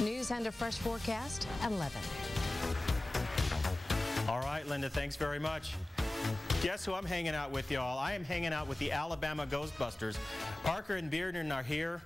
News and a fresh forecast at 11. All right, Linda, thanks very much. Guess who I'm hanging out with, y'all? I am hanging out with the Alabama Ghostbusters. Parker and Bearden are here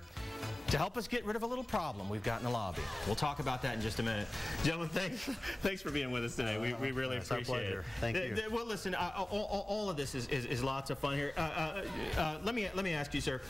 to help us get rid of a little problem we've got in the lobby. We'll talk about that in just a minute. Gentlemen, thanks, thanks for being with us today. We, we really It's our appreciate pleasure. it. Thank Uh, you. th- Well, listen, uh, all, all- all of this is, is, is lots of fun here. Uh, uh, uh, let, me, let me ask you, sir,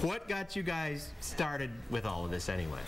what got you guys started with all of this anyway?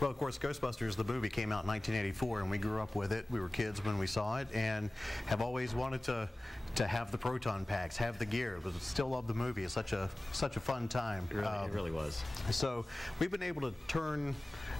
Well, of course, Ghostbusters, the movie, came out in 1984, and we grew up with it. We were kids when we saw it, and have always wanted to to have the proton packs, have the gear, but still love the movie. It's such a such a fun time. It really, Um, it really was. So we've been able to turn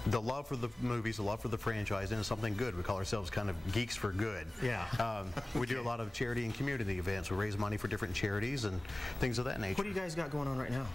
the love for the movies, the love for the franchise, into something good. We call ourselves kind of geeks for good. Yeah. Um, we do a lot of charity and community events. We raise money for different charities and things of that nature. What do you guys got going on right now?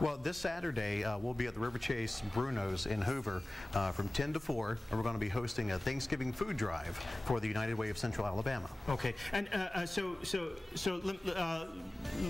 Well, this Saturday, uh, we'll be at the Riverchase Bruno's in Hoover uh, from 10 to 4, and we're going to be hosting a Thanksgiving food drive for the United Way of Central Alabama. Okay, and uh, uh, so so so uh,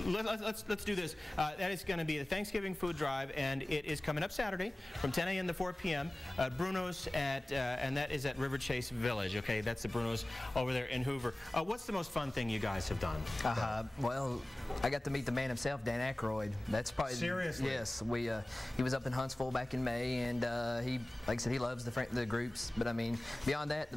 let, us let's let's do this. Uh, that is going to be the Thanksgiving food drive, and it is coming up Saturday from 10 a.m. to 4 p.m. Uh, Bruno's at uh, and that is at Riverchase Village. Okay, that's the Bruno's over there in Hoover. Uh, what's the most fun thing you guys have done? Uh, well, I got to meet the man himself, Dan Aykroyd. That's probably Seriously? Yes, we uh, he was up in Huntsville back in May, and uh, he, like I said, he loves the the groups. But I mean, beyond that, the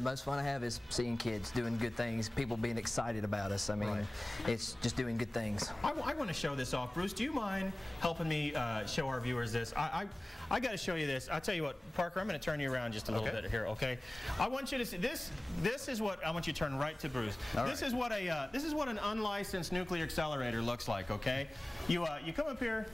most fun I have is seeing kids doing good things, people being excited about us. I mean, Right. it's just doing good things. I, want to show this off. Bruce, do you mind helping me uh, show our viewers this? I, I, I got to show you this. I'll tell you what, Parker, I'm going to turn you around just a little Okay. bit here, okay? I want you to see this. This is what I want you to turn right to Bruce. All this right. is what a uh, this is what an unlicensed nuclear accelerator looks like, okay? You uh, you come up here,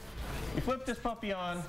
you flip this puppy on.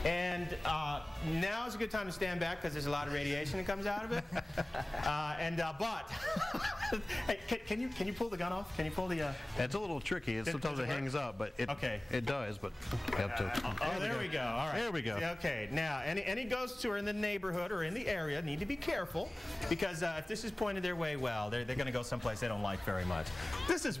And uh, now is a good time to stand back because there's a lot of radiation that comes out of it. uh, and uh, but, hey, can, can you can you pull the gun off? Can you pull the? Uh, It's a little tricky. It's, Does- sometimes it it hangs up, but it, Okay. it does. But you have to. Oh, there we go. All right. There we go. Okay. Now, any any ghosts who are in the neighborhood or in the area need to be careful because uh, if this is pointed their way, well, they're, they're going to go someplace they don't like very much. This is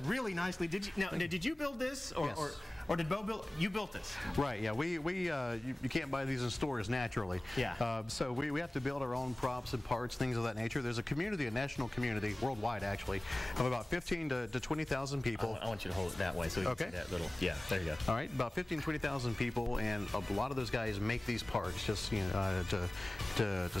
really nicely. Did you now? Did you build this or Yes. or, or did Bo build? You built this. Right, yeah, we, we uh, you, you can't buy these in stores naturally. Yeah. Uh, so we, we have to build our own props and parts, things of that nature. There's a community, a national community, worldwide actually, of about 15 to, to 20,000 people. I want you to hold it that way so you Okay. can see that little. Yeah. There you go. All right, about 15, 20,000 people, and a lot of those guys make these parts just you know, uh, to, to, to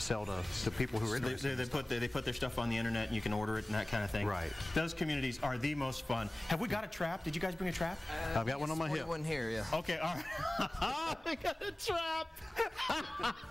sell to, to people who are They, interested. they, they put they, they put their stuff on the internet and you can order it and that kind of thing. Right. Those communities are the most fun. Have we got a trap? Did you guys bring a trap? I've got one on my hip. One here, yeah. Okay, all right. I got a trap.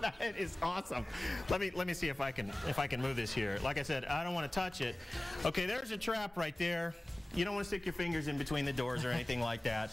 that is awesome. Let me let me see if I can if I can move this here. Like I said, I don't want to touch it. Okay, there's a trap right there. You don't want to stick your fingers in between the doors or anything like that.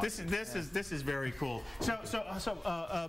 This is this is this is very cool. So so so uh, uh,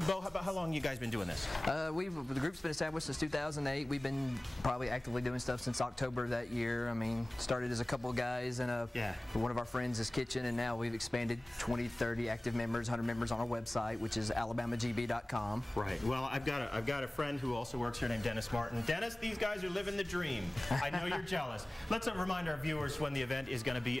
Bo, how, how long you guys been doing this? Uh, we've the group's been established since 2008. We've been probably actively doing stuff since October of that year. I mean, started as a couple of guys in a Yeah. one of our friends' kitchen, and now we've expanded 20, 30 active members, 100 members on our website, which is alabamagb.com. Right. Well, I've got a I've got a friend who also works here named Dennis Martin. Dennis, these guys are living the dream. I know you're jealous. Let's uh, remind our viewers when the event is going to be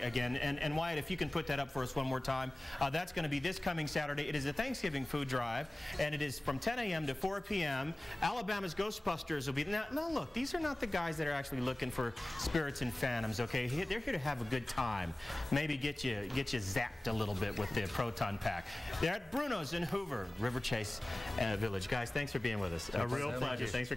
again. And and Wyatt, if you can put that up for us one more time, uh, that's going to be this coming Saturday. It is a Thanksgiving food drive, and it is from 10 a.m. to 4 p.m. Alabama's Ghostbusters will be now. Now look, these are not the guys that are actually looking for spirits and phantoms. Okay, they're here to have a good time. Maybe get you get you zapped a little bit with the proton pack. They're at Bruno's in Hoover, Riverchase uh, Village. Guys, thanks for being with us. A real pleasure. Thanks for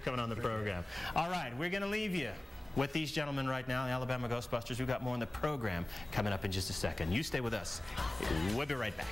coming on the program. All right, we're going to leave you with these gentlemen right now, the Alabama Ghostbusters. We've got more on the program coming up in just a second. You stay with us. We'll be right back.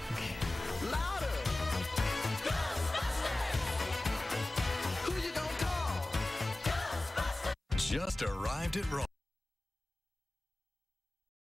Just arrived at Rome.